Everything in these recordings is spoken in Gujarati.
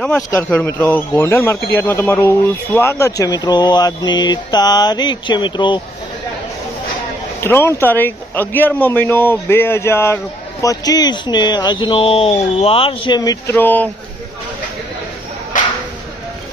નમસ્કાર ખેડૂત મિત્રો. ગોંડલ માર્કેટ તમારું સ્વાગત છે મિત્રો. આજની તારીખ છે મિત્રો ત્રણ તારીખ અગિયારમો મહિનો બે હજાર પચીસને આજનો વાર છે મિત્રો.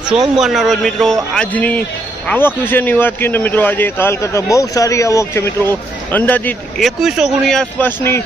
સોમવારના રોજ મિત્રો આજની આવક વિશેની વાત કરીએ તો મિત્રો આજે કાલ કરતાં બહુ સારી આવક છે મિત્રો. અંદાજિત એકવીસો ગુણી આસપાસની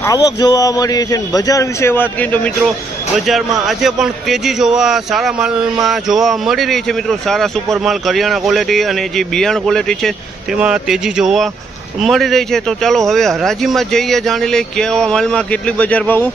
આવક જોવા મળી છે બજાર વિશે વાત કરીએ તો મિત્રો, બજારમાં આજે પણ તેજી જોવા, સારા માલમાં જોવા મળી રહી છે મિત્રો. સારા સુપર માલ કરિયાણા ક્વોલિટી અને જે બિયાણ ક્વોલિટી છે, તેમાં તેજી જોવા મળી રહી છે. તો ચાલો હવે હરાજીમાં જઈએ, જાણી લઈએ કેવા માલમાં કેટલી બજાર ભાવ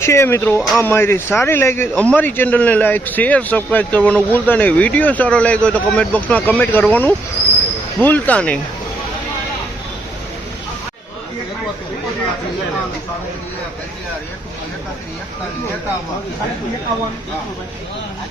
છે મિત્રો. આ માહિતી સારી લાગી, અમારી ચેનલને લાઈક શેર સબસ્ક્રાઈબ કરવાનું ભૂલતા નહીં. વીડિયો સારો લાગ્યો તો કમેન્ટ બોક્સમાં કમેન્ટ કરવાનું ભૂલતા નહીં.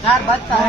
ચાર બચતા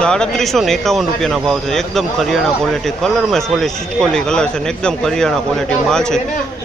સાડત્રીસો ને એકાવન રૂપિયાના ભાવ છે. એકદમ કરિયાણા ક્વોલિટી કલરમાં સોલી સિટકોલી કલર છે ને એકદમ કરિયાણા ક્વોલિટી માલ છે.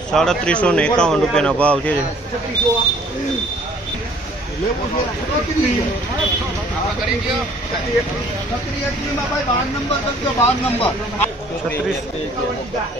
સાડત્રીસો ને એકાવન રૂપિયાના ભાવ છે.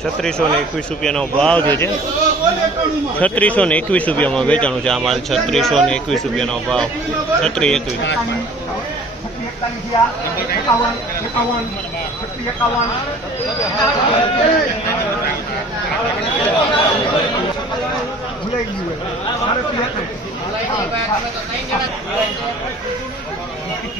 છત્રીસ ને એકવીસ રૂપિયાનો ભાવ જે છે. છત્રીસો ને એકવીસ રૂપિયામાં વેચાણું છે આ માલ. છત્રીસો ને એકવીસ રૂપિયાનો ભાવ. છત્રી એકવીસ.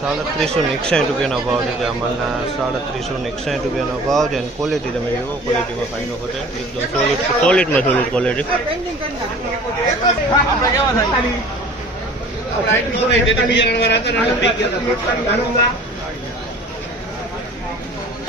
સાડત્રીસો ને એકસાઠ રૂપિયાનો ભાવ છે જે આ માલના સાડત્રીસો ને એકસાઠ રૂપિયાનો ભાવ છે અને ક્વોલિટી તમે જુઓ ક્વોલિટીમાં કાંઈ નો ઘટે એકદમ સોલિડ સોલિડમાં સોલિડ ક્વોલિટી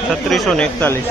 છત્રીસો ને એકતાલીસ.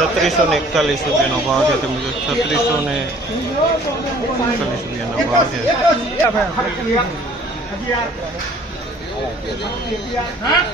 છત્રીસો ને એકતાલીસ રૂપિયાનો ભાવ છે તમે છત્રીસો ને એકતાલીસ રૂપિયાનો ભાવ છે. અગિયાર અગિયાર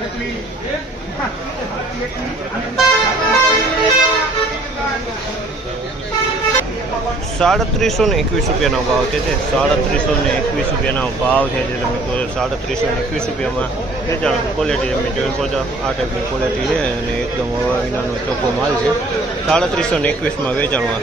એકલી સાડત્રીસો ને એકવીસ રૂપિયાનો ભાવ છે. જે સાડત્રીસો ને એકવીસ રૂપિયાનો ભાવ છે. જે તમે કહો સાડત્રીસો ને એકવીસ રૂપિયામાં વેચાણ ક્વોલિટી તમે જોઈ શકો છો. આ ટાઈપની ક્વોલિટી છે અને એકદમ હવા વિનાનો ચોખ્ખો માલ છે. સાડત્રીસો ને એકવીસમાં વેચાણમાં.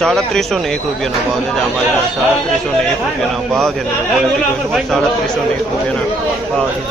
સાડત્રીસો ને એક રૂપિયાનો ભાવ છે. અમારે સાડત્રીસો ને એક રૂપિયાનો ભાવ છે સાડા સાડત્રીસો ને એક રૂપિયાના ભાવ છે.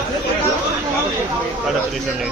સાડત્રીસો ને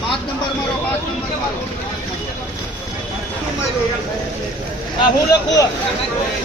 પાંચ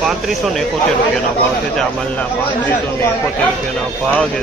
પાંત્રીસો ને એકોતેર રૂપિયાનો ભાવ છે જે મલના પાંત્રીસો ને એકોતેર રૂપિયાનો ભાવ છે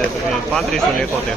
પાંત્રીસો ને એકોતેર.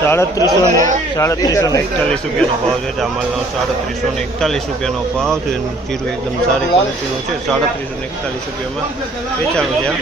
સાડત્રીસ ને સાડત્રીસો ને એકતાલીસ રૂપિયાનો ભાવ છે જે અમલનો સાડત્રીસો ને એકતાલીસ રૂપિયાનો ભાવ છે જીરું એકદમ સારી ક્વોલિટીનું છે સાડત્રીસો ને એકતાલીસ રૂપિયામાં વેચાણું છે આ.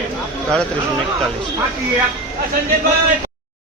સાડત્રીસો ને એકતાલીસ.